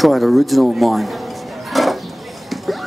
try an original of mine.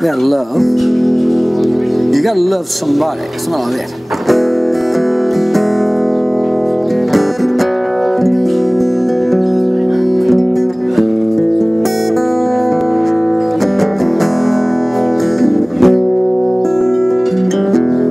Gotta love. You gotta love somebody. Something like that.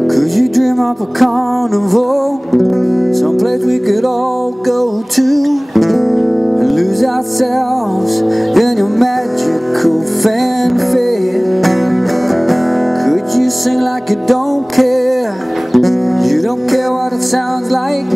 Could you dream up a carnival? Someplace we could all go to lose ourselves in your magical fanfare. Could you sing like you don't care? You don't care what it sounds like.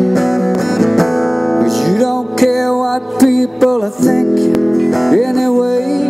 Cause you don't care what people are thinking. Anyway,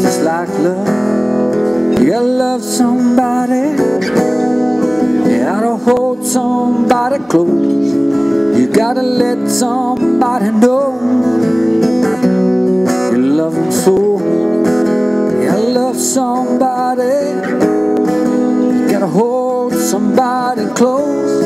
just like love, you love somebody. You gotta hold somebody close. You gotta let somebody know somebody. You gotta hold somebody close.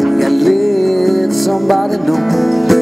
You gotta let somebody know.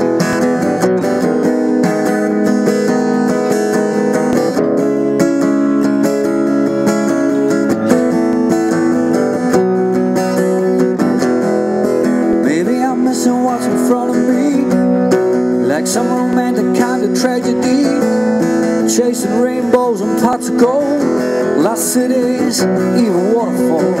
Lost cities, even waterfalls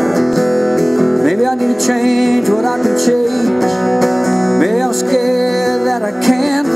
Maybe I need to change what I can change. Maybe I'm scared that I can't.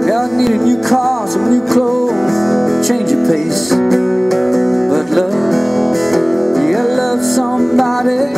Maybe I need a new car, some new clothes. Change your pace. But love, gotta love somebody.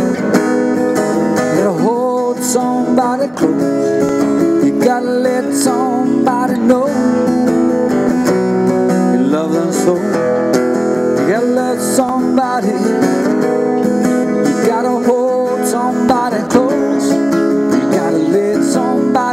Gotta hold somebody close. You gotta let somebody know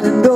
know.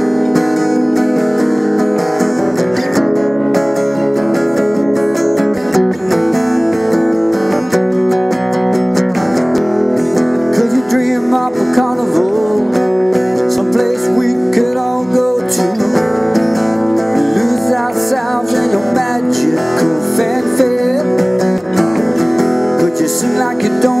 You don't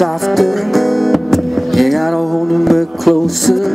softer. You gotta hold a bit closer.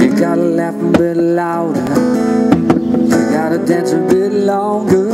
You gotta laugh a bit louder. You gotta dance a bit longer.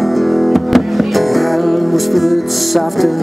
You gotta whisper a bit softer.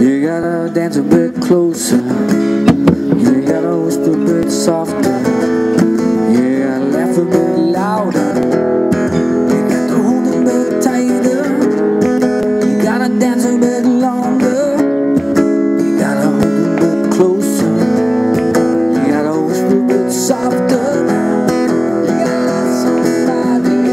You gotta dance a bit closer. You gotta whisper a bit softer.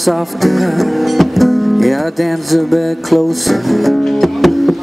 Softer. Yeah, gotta dance a bit closer.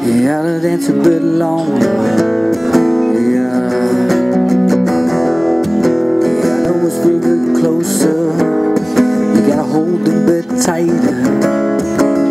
Yeah, gotta dance a bit longer. Gotta, you gotta whisper a bit closer. You gotta hold a bit tighter.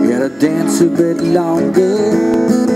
You gotta dance a bit longer.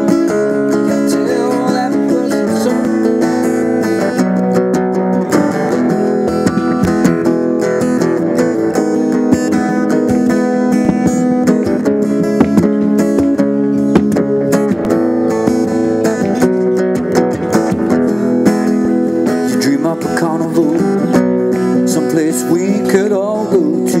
we could all go to.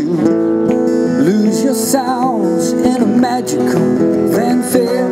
Lose your sounds in a magical fanfare.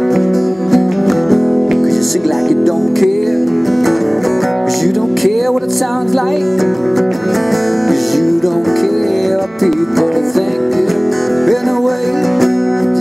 Cause you sing like you don't care. Cause you don't care what it sounds like. Cause you don't care what people think. In a way,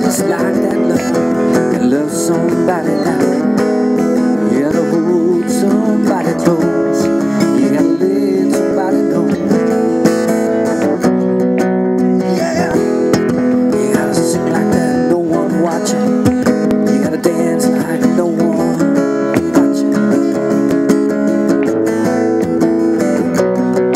just like that love. You love somebody like